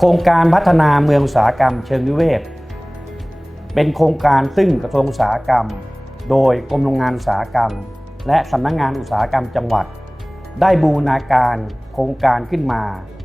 โครงการพัฒนาเมืองอุตสาหกรรมเชิงนิเวศ เป็นโครงการซึ่งกระทรวงอุตสาหกรรม โดยกรมโรงงานอุตสาหกรรม และสำนักงานอุตสาหกรรมจังหวัด ได้บูรณาการโครงการขึ้นมา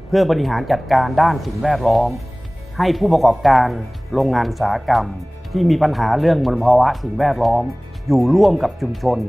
เพื่อบริหารจัดการด้านสิ่งแวดล้อม ให้ผู้ประกอบการโรงงานอุตสาหกรรม ที่มีปัญหาเรื่องมลภาวะสิ่งแวดล้อม อยู่ร่วมกับชุมชน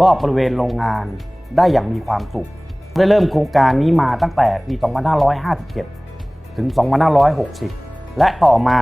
รอบบริเวณโรงงานได้อย่างมีความสุข ได้เริ่มโครงการนี้มาตั้งแต่ปี 2557 ถึง 2560 และต่อมา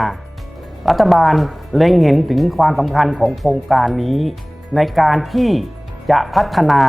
รัฐบาลเล็งเห็นถึงความสำคัญของโครงการนี้ ในการที่จะพัฒนา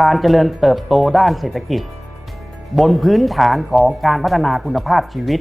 การเจริญเติบโตด้านเศรษฐกิจ บนพื้นฐานของการพัฒนาคุณภาพชีวิต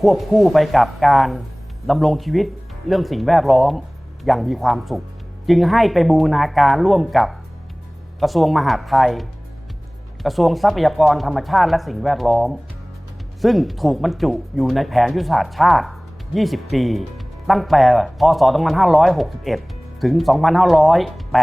ควบคู่ไปกับการดำรงชีวิตเรื่องสิ่งแวดล้อมอย่างมีความสุข จึงให้ไปบูรณาการร่วมกับกระทรวงมหาดไทย กระทรวงทรัพยากรธรรมชาติและสิ่งแวดล้อม ซึ่งถูกบรรจุอยู่ในแผนยุทธศาสตร์ชาติ 20 ปี ตั้งแต่พศ 2561 ถึง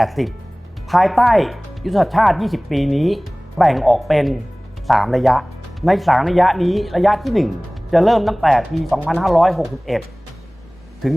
2580 ภายใต้ยุทธศาสตร์ชาติ 20 ปีนี้ แบ่งออกเป็น 3 ระยะ ใน 3 ระยะนี้ระยะที่ 1 จะเริ่มตั้งแต่ปี 2561 ถึง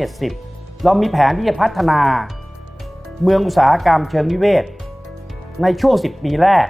2570 เรามีแผนที่จะพัฒนาเมืองอุตสาหกรรมเชิงนิเวศ ในช่วง 10 ปีแรก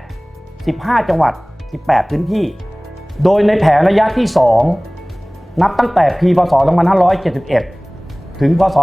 15 จังหวัด 18 พื้นที่ โดยในแผนระยะที่ 2 นับตั้งแต่ปีพศ 2571 ถึงพศ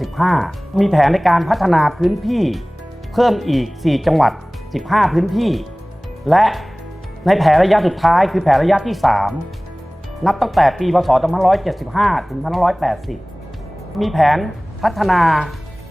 2575 มีแผนในการพัฒนาพื้นที่เพิ่มอีก 4 จังหวัด 15 พื้นที่ และในแผนระยะสุดท้ายคือแผนระยะที่ 3 นับตั้งแต่ปีพศ 2575 ถึง 2580 มีแผนพัฒนา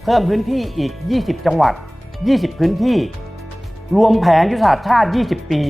เพิ่มพื้นที่อีก 20 จังหวัด 20 พื้นที่ รวมแผนยุทธศาสตร์ชาติ 20 ปี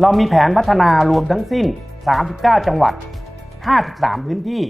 เรามีแผนพัฒนารวมทั้งสิ้น 39 จังหวัด 53 พื้นที่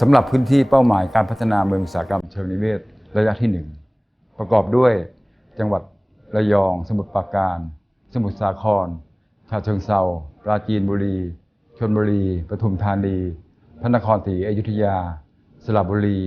สำหรับพื้นที่เป้าหมายการพัฒนาเมืองอุตสาหกรรมเชิงนิเวศระยะที่ 1 ประกอบด้วยจังหวัดระยอง สมุทรปราการ สมุทรสาครฉะเชิงเซาปราจีนบุรีชลบุรีปทุมธานี พระนครศรีอยุธยา สระบุรี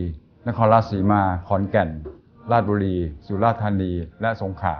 นครราชสีมา ขอนแก่น ราชบุรี สุราษฎร์ธานี และสงขลา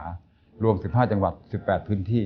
รวม 15 จังหวัด 18 พื้นที่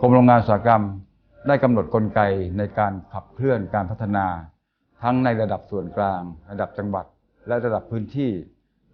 กรมโรงงานอุตสาหกรรมได้กำหนดกลไกในการขับเคลื่อนการพัฒนา ทั้งในระดับส่วนกลาง ระดับจังหวัด และระดับพื้นที่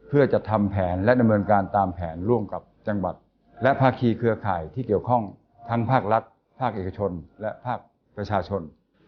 เพื่อจะทำแผนและดำเนินการตามแผนร่วมกับจังหวัด และภาคีเครือข่ายที่เกี่ยวข้องทั้งภาครัฐ ภาคเอกชน และภาคประชาชน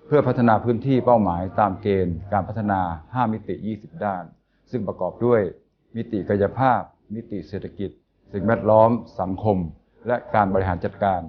เพื่อพัฒนาพื้นที่เป้าหมายตามเกณฑ์ การพัฒนา 5 มิติ 20 ด้าน ซึ่งประกอบด้วย มิติกายภาพ มิติเศรษฐกิจ สิ่งแวดล้อม สังคม และการบริหารจัดการ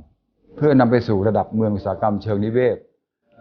เพื่อนำไปสู่ระดับเมืองอุตสาหกรรมเชิงนิเวศ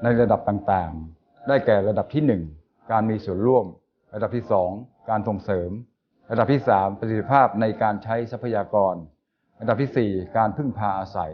ในระดับต่างๆ ได้แก่ระดับที่ 1 การมีส่วนร่วม ระดับที่ 2 การส่งเสริม ระดับที่ 3 ประสิทธิภาพในการใช้ทรัพยากร ระดับทีสี่4 การพึ่งพาอาศัย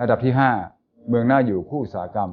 ระดับที่ 5 เมืองน่าอยู่คู่อุตสาหกรรม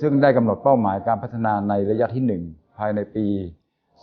ซึ่งได้กำหนดเป้าหมายการพัฒนาในระยะที่ 1 ภายในปี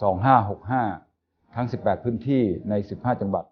2565 ทั้ง 18 พื้นที่ใน 15 จังหวัด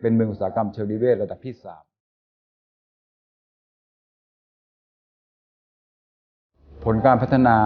เป็นเมืองอุตสาหกรรมเชิงนิเวศระดับที่ 3 ผลการพัฒนา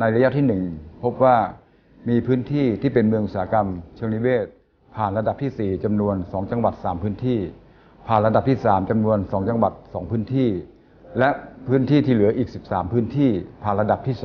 ในระยะที่ 1 พบว่ามีพื้นที่ที่เป็นเมืองอุตสาหกรรมเชิงนิเวศ ผ่านระดับที่ 4จำนวน 2 จังหวัด 3 พื้นที่ ผ่านระดับที่ 3จำนวน 2 จังหวัด 2 พื้นที่ และพื้นที่ที่เหลืออีก 13 พื้นที่ ผ่านระดับที่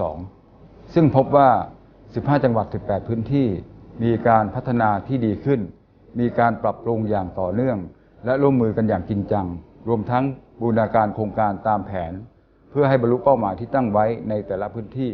2 ซึ่งพบว่า 15 จังหวัด 18 พื้นที่ มีการพัฒนาที่ดีขึ้น มีการปรับปรุงอย่างต่อเนื่อง และร่วมมือกันอย่างจริงจัง รวมทั้งบูรณาการโครงการตามแผน เพื่อให้บรรลุเป้าหมายที่ตั้งไว้ในแต่ละพื้นที่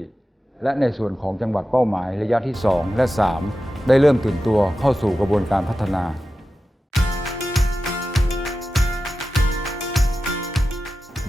และในส่วนของจังหวัดเป้าหมายระยะที่ 2 และ 3 ได้เริ่มตื่นตัวเข้าสู่กระบวนการพัฒนา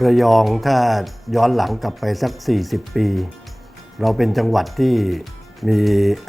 ระยองถ้าย้อนหลังกลับไปสัก 40 ปี เราเป็นจังหวัดที่ มี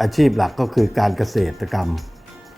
อาชีพหลักก็คือการเกษตรกรรม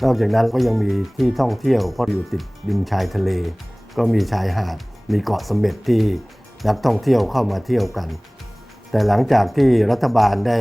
นอกจากนั้นก็ยังมีที่ท่องเที่ยวเพราะอยู่ติดริมชายทะเล ก็มีชายหาด มีเกาะสม็ดที่นักท่องเที่ยวเข้ามาเที่ยวกัน แต่หลังจากที่รัฐบาลได้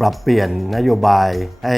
ปรับเปลี่ยนนโยบายให้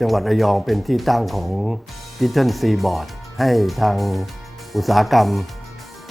จังหวัดระยองเป็นที่ตั้งของดิจิทัลซีบอร์ดให้ทางอุตสาหกรรม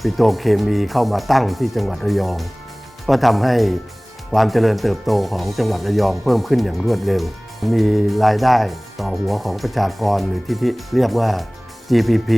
ปิโตรเคมีเข้ามาตั้งที่จังหวัดระยอง ก็ทำให้ ความเจริญเติบโตของจังหวัดระยองเพิ่มขึ้นอย่างรวดเร็ว มีรายได้ต่อหัวของประชากรหรือที่ที่เรียกว่า GPP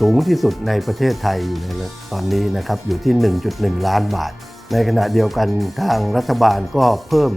สูงที่สุดในประเทศไทยอยู่ในตอนนี้นะครับอยู่ที่ 1.1 ล้านบาท ในขณะเดียวกันทางรัฐบาลก็เพิ่ม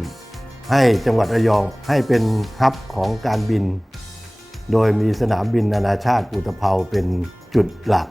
ให้จังหวัดระยองให้เป็นฮับของการบิน โดยมีสนามบินนานาชาติอุตภเปาเป็นจุดหลัก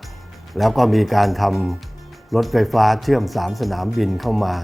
แล้วก็มีการทำรถไฟฟ้าเชื่อม 3 สนามบินเข้ามา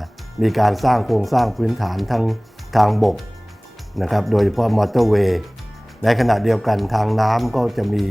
มีการสร้างโครงสร้างพื้นฐานทั้งทางบกนะครับโดยเฉพาะมอเตอร์เวย์ในขณะเดียวกันทางน้ำก็จะมี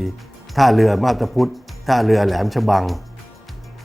ท่าเรือมาตาพุทธท่าเรือแหลมฉบัง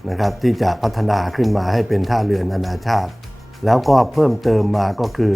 นะครับที่จะพัฒนาขึ้นมาให้เป็นท่าเรือนานาชาติ แล้วก็เพิ่มเติมมาก็คือ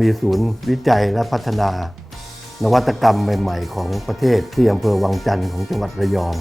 มีศูนย์วิจัยและพัฒนานวัตกรรมใหม่ ๆ ของประเทศที่อำเภอวังจันทร์ของจังหวัดระยอง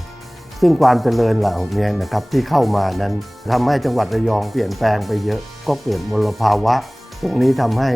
ซึ่งความเจริญเหล่านี้นะครับที่เข้ามานั้นทำให้จังหวัดระยองเปลี่ยนแปลงไปเยอะก็เกิดมลภาวะตรงนี้ทำให้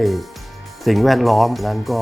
สิ่งแวดล้อมนั้นก็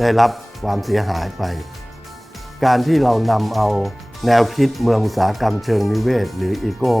ได้รับความเสียหายไป การที่เรานำเอาแนวคิดเมืองอุตสาหกรรมเชิงนิเวศ หรือ Eco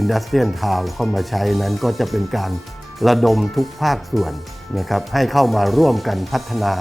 Industrial Town เข้ามาใช้นั้นก็จะเป็นการระดมทุกภาคส่วนนะครับให้เข้ามาร่วมกันพัฒนา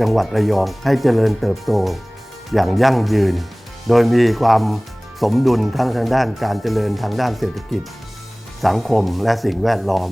จังหวัดระยองให้เจริญเติบโตอย่างยั่งยืน โดยมีความสมดุลทั้งทางด้านการเจริญทางด้านเศรษฐกิจ สังคมและสิ่งแวดล้อม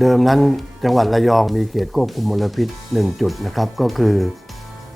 เดิมนั้นจังหวัดระยองมีเขตควบคุมมลพิษ 1 จุดนะครับก็คือ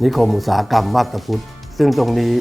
นิคมอุตสาหกรรมมาบตาพุธซึ่งตรงนี้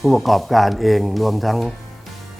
ผู้ประกอบการเองรวมทั้ง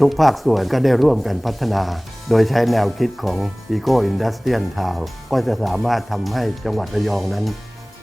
ทุกภาคส่วนก็ได้ร่วมกันพัฒนา โดยใช้แนวคิดของ Eco Industrial Town ก็จะสามารถทำให้จังหวัดระยองนั้น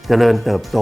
เจริญเติบโต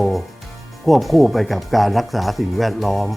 ควบคู่ไปกับการรักษาสิ่งแวดล้อม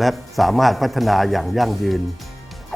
และสามารถพัฒนาอย่างยั่งยืน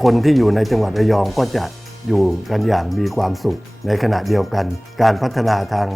คนที่อยู่ในจังหวัดระยองก็จะอยู่กันอย่างมีความสุข ในขณะเดียวกัน การพัฒนาทาง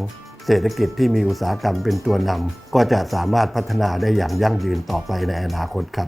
เศรษฐกิจที่มีอุตสาหกรรมเป็นตัวนำก็จะสามารถพัฒนาได้อย่างยั่งยืนต่อไปในอนาคตครับ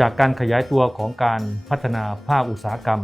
จากการขยายตัวของการพัฒนาภาคอุตสาหกรรม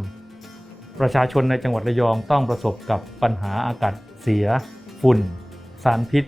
ประชาชนในจังหวัดระยองต้องประสบกับปัญหาอากาศเสีย ฝุ่น สารพิษ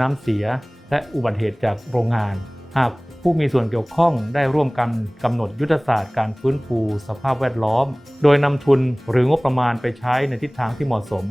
น้ำเสีย และอุบัติเหตุจากโรงงาน หากผู้มีส่วนเกี่ยวข้องได้ร่วมกันกำหนดยุทธศาสตร์การฟื้นฟูสภาพแวดล้อม โดยนำทุนหรืองบประมาณไปใช้ในทิศทางที่เหมาะสม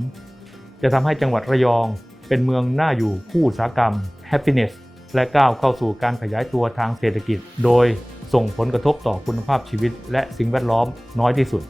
จะทำให้จังหวัดระยอง เป็นเมืองน่าอยู่คู่อุตสาหกรรม happiness และก้าวเข้าสู่การขยายตัวทางเศรษฐกิจ โดยส่งผลกระทบต่อคุณภาพชีวิต และสิ่งแวดล้อมน้อยที่สุด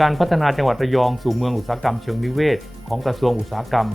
การพัฒนาจังหวัดระยองสู่เมืองอุตสาหกรรมเชิงนิเวศ ของกระทรวงอุตสาหกรรม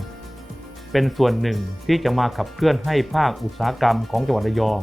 เป็นส่วนหนึ่งที่จะมาขับเคลื่อนให้ภาคอุตสาหกรรมของจังหวัดระยอง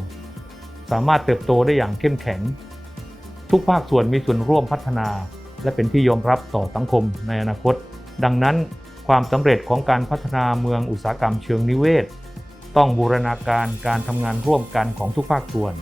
สามารถเติบโตได้อย่างเข้มแข็ง ทุกภาคส่วนมีส่วนร่วมพัฒนา และเป็นที่ยอมรับต่อสังคมในอนาคต ดังนั้นความสำเร็จของการพัฒนาเมืองอุตสาหกรรมเชิงนิเวศ ต้องบูรณาการการทำงานร่วมกันของทุกภาคส่วน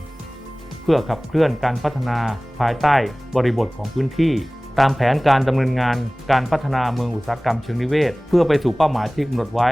เพื่อขับเคลื่อนการพัฒนาภายใต้บริบทของพื้นที่ ตามแผนการดำเนินงานการพัฒนาเมืองอุตสาหกรรมเชิงนิเวศ เพื่อไปสู่เป้าหมายที่กำหนดไว้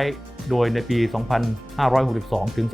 โดยในปี 2562 ถึง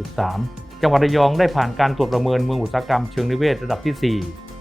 2563 จังหวัดระยองได้ผ่านการตรวจประเมินเมืองอุตสาหกรรมเชิงนิเวศระดับที่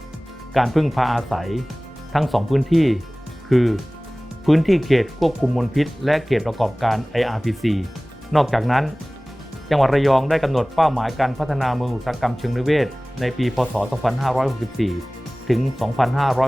4 การพึ่งพาอาศัยทั้ง 2 พื้นที่ คือ พื้นที่เขตควบคุมมลพิษ และเขตประกอบการ IRPC นอกจากนั้น จังหวัดระยองได้กำหนดเป้าหมายการพัฒนาเมืองอุตสาหกรรมเชิงนิเวศ ในปี พศ 2564 ถึง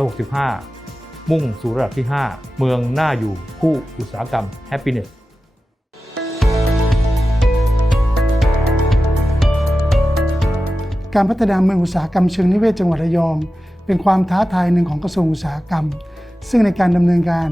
2565 มุ่งสู่ระดับที่ 5 เมืองน่าอยู่คู่อุตสาหกรรม Happiness การพัฒนาเมืองอุตสาหกรรมเชิงนิเวศจังหวัดระยอง เป็นความท้าทายหนึ่งของกระทรวงอุตสาหกรรม ซึ่งในการดำเนินการ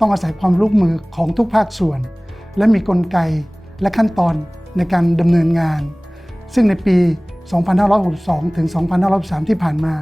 ต้องอาศัยความร่วมมือของทุกภาคส่วน และมีกลไกและขั้นตอนในการดำเนินงาน ซึ่งในปี 2562 ถึง 2563 ที่ผ่านมา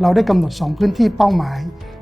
เราได้กำหนด 2 พื้นที่เป้าหมาย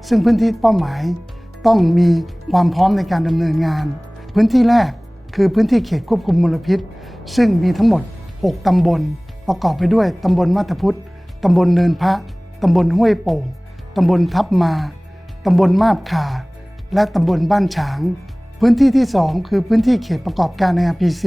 ซึ่งพื้นที่เป้าหมายต้องมีความพร้อมในการดำเนินงาน พื้นที่แรกคือพื้นที่เขตควบคุมมลพิษ ซึ่งมีทั้งหมด 6ตำบล ประกอบไปด้วยตำบลมาตพุทธตำบลเนินพระตำบลห้วยโป่งตำบลทับมาตำบลมาบขาและตำบลบ้านฉาง พื้นที่ที่ 2 คือพื้นที่เขตประกอบการใน RPC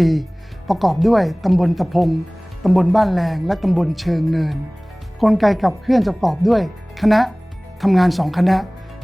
ประกอบด้วยตำบลตะพงตำบลบ้านแรงและตำบลเชิงเนิน กลไกกับเคลื่อนจะประกอบด้วย คณะทำงาน 2 คณะ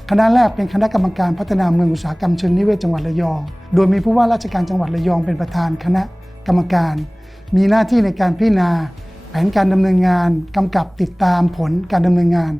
คณะแรกเป็นคณะกรรมการพัฒนาเมืองอุตสาหกรรมเชิงนิเวศจังหวัดระยอง โดยมีผู้ว่าราชการจังหวัดระยองเป็นประธานคณะกรรมการ มีหน้าที่ในการพิจารณา แผนการดำเนินงานกำกับติดตามผลการดำเนินงาน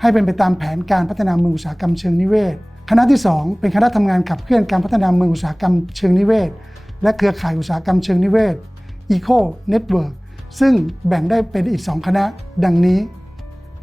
ให้เป็นไปตามแผนการพัฒนาเมืองอุตสาหกรรมเชิงนิเวศ คณะที่ 2 เป็นคณะทำงานขับเคลื่อนการพัฒนาเมืองอุตสาหกรรมเชิงนิเวศ และเครือข่ายอุตสาหกรรมเชิงนิเวศ Eco Network ซึ่งแบ่งได้เป็นอีก 2 คณะ ดังนี้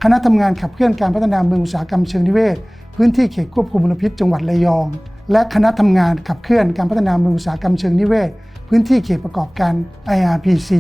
คณะทำงานขับเคลื่อนการพัฒนาเมืองอุตสาหกรรมเชิงนิเวศ พื้นที่เขตควบคุมมลพิษจังหวัดระยอง และคณะทำงานขับเคลื่อนการพัฒนาเมืองอุตสาหกรรมเชิงนิเวศ พื้นที่เขตประกอบการ IRPC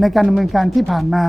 ในการดำเนินการที่ผ่านมา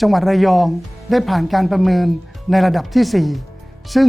จังหวัดระยองได้ผ่านการประเมินในระดับที่ 4 ซึ่ง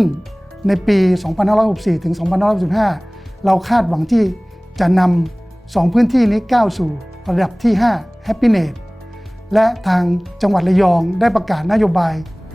ในปี 2564 ถึง 2565 เราคาดหวังที่จะนำสองพื้นที่นี้ก้าวสู่ระดับที่ 5 Happiness และทางจังหวัดระยองได้ประกาศนโยบาย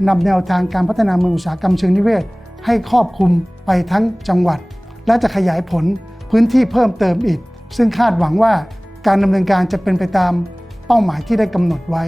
นำแนวทางการพัฒนาเมืองอุตสาหกรรมเชิงนิเวศ ให้ครอบคลุมไปทั้งจังหวัด และจะขยายผลพื้นที่เพิ่มเติมอีก ซึ่งคาดหวังว่าการดำเนินการจะเป็นไปตาม เป้าหมายที่ได้กำหนดไว้